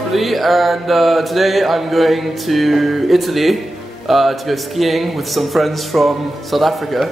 and uh, today I'm going to Italy uh, to go skiing with some friends from South Africa.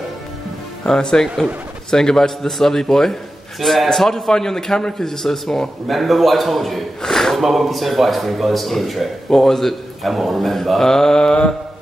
Uh, saying, oh, saying goodbye to this lovely boy. So, uh, It's hard to find you on the camera because you're so small. remember what I told you? What was my one piece of advice when we go on a skiing trip? What was it? Come on, remember? Uh,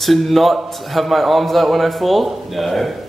to not have my arms out when I fall. no.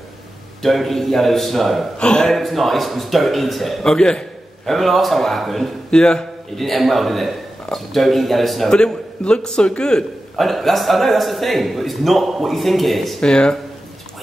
Don't eat yellow snow. I know it looks nice, but don't eat it. Okay. Remember last time what happened? Yeah. It didn't end well, did it? So don't eat yellow snow. But it looks so good. I know, that's, I know that's the thing, but it's not what you think it is. Yeah. It's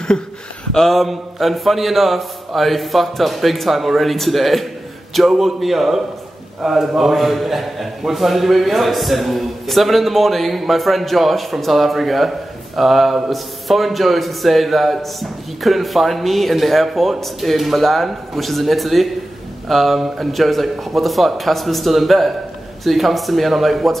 weird. Um, and funny enough, I fucked up big time already today. Joe woke me up at about. What time did you wake me It's like up? seven. Seven in the morning. My friend Josh from South Africa uh, was phoned Joe to say that he couldn't find me in the airport in Milan, which is in Italy. Um, and Joe's like, "What the fuck? Caspar's still in bed." So he comes to me and I'm like, "What's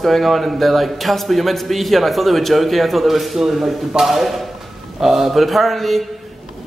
going on?" And they're like, "Caspar, you're meant to be here." And I thought they were joking. I thought they were still in like Dubai. Uh, but apparently,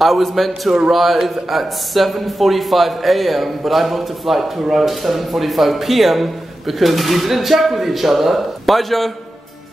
I was meant to arrive at 7:45 a.m., but I booked a flight to arrive at 7:45 p.m. because we didn't check with each other. Bye, Joe.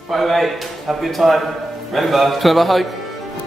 Bye, mate. Have a good time. Remember, Can I have a hug?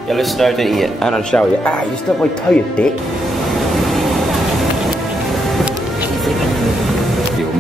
yellow snow, don't eat it. And I'll shower you. Ah, you stubbed my toe, you dick.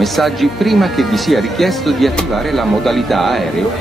Messaggi prima che vi sia richiesto di attivare la modalità aereo.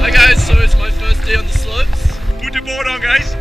Hi guys, so it's my first day on the slopes. Put the board on, guys.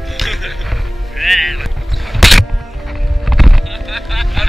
And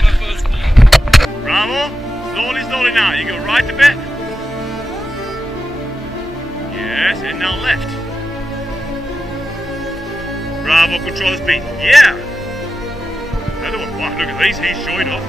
my first fall. Bravo. Slowly, slowly now. You go right a bit. Yes, and now left. Bravo, control the speed. Yeah. Another one. Wow, look at these. He's showing off.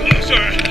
Oh, sorry.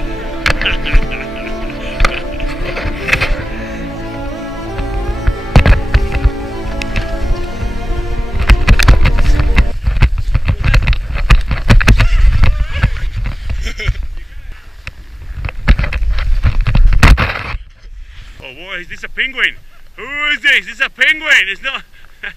Oh, boy, is this a penguin? Who is this? It's a penguin. It's not.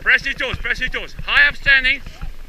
press your toes, press your toes. High up standing.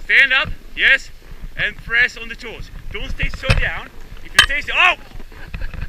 Stand up, yes, and press on the toes. Don't stay so down. If you stay so. Oh!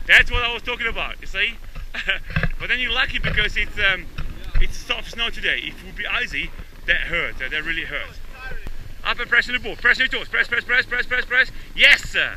That's what I was talking about, you see? but then you're lucky because it's, um, it's soft snow today. If it would be icy, that hurts. That really hurts. Up and press on the ball. Press your toes. Press, press, press, press, press, press. Yes, sir.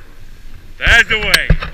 That's the way.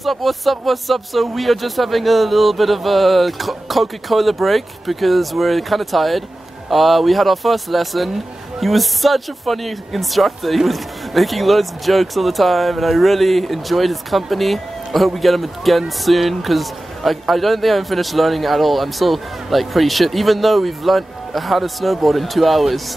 What's up, what's up, what's up. So we are just having a little bit of a Co- Coca-Cola break because we're kind of tired. Uh, we had our first lesson. He was such a funny instructor. He was making loads of jokes all the time and I really enjoyed his company. I hope we get him again soon because I, I don't think I'm finished learning at all. I'm still like pretty shit even though we've learned how to snowboard in two hours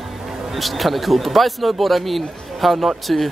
which is kind of cool. But by snowboard I mean how not to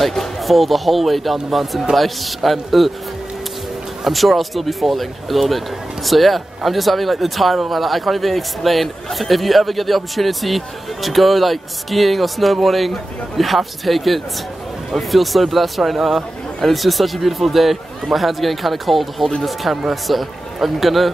like fall the whole way down the mountain, but I, I'm, ugh, I'm sure I'll still be falling a little bit. So yeah, I'm just having like the time of my life. I can't even explain. If you ever get the opportunity to go like skiing or snowboarding, you have to take it. I feel so blessed right now, and it's just such a beautiful day. But my hands are getting kind of cold holding this camera, so I'm gonna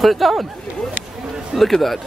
put it down. Look at that.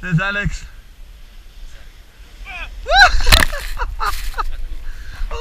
There's Alex.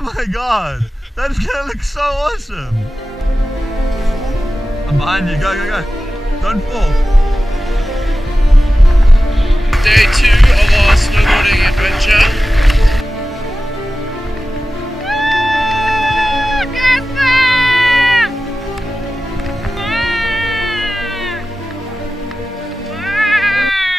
Oh my god! That's gonna look so awesome! I'm behind you, go, go, go! Don't fall!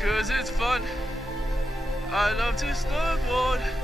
Cause it's fun. I love to snowboard.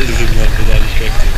Alex is one without distracting?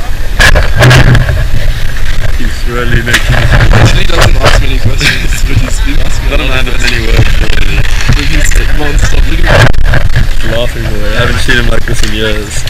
He's really making me actually doesn't ask many questions, but he's been asking not a man of many words, really. But he's like non-stop. Look at him Laughing away. I haven't seen him like this in years.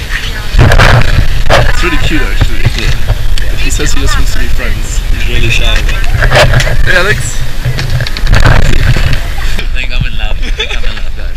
It's really cute actually. But he says he just wants to be friends. He's really shy about it. Hey Alex. I think I'm in love. I think I'm in love, guys.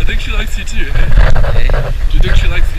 I think she likes you too. Hey? Hey, Do you think she likes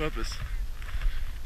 purpose.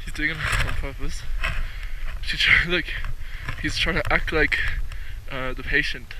He's doing it on purpose. She try, look, he's trying to act like uh, the patient.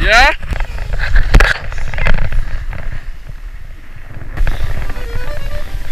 Yeah?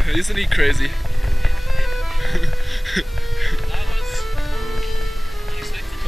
Isn't he crazy?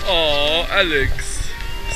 Oh, Alex.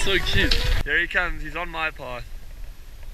So cute. There he comes, he's on my path.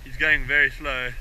He's going very slow.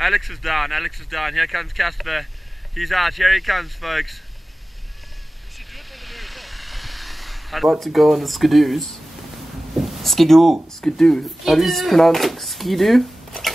Alex is down, Alex is down. Here comes Caspar. He's out, here he comes, folks. About to go on the skidoos. Skidoo. Skidoo. How do you pronounce it? Skidoo?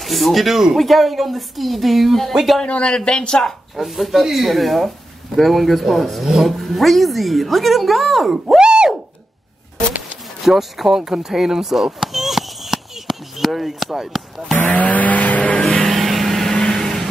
Skidoo. We're going on the skidoo. We're going on an adventure. And look, that's where they are. There one goes past. How crazy! Look at him go! Woo! Josh can't contain himself. He's very excited.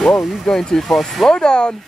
Whoa, he's going too fast. Slow down!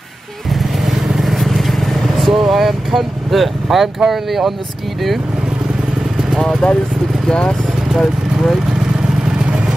So I am con- uh, I am currently on the ski-doo. Uh, that is the gas, that is the brake,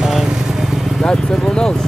and that's everyone else.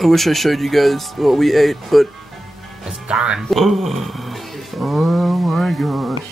I wish I showed you guys what we ate, but It's gone. oh my gosh,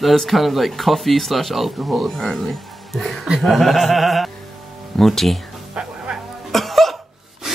that is kind of like coffee slash alcohol apparently. Mooty.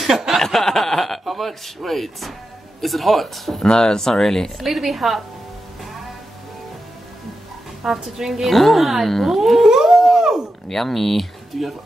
How much? Wait, is it hot? No, it's not really. It's a little bit hot. After drinking mmm. hot. Ooh. Yummy. Do you have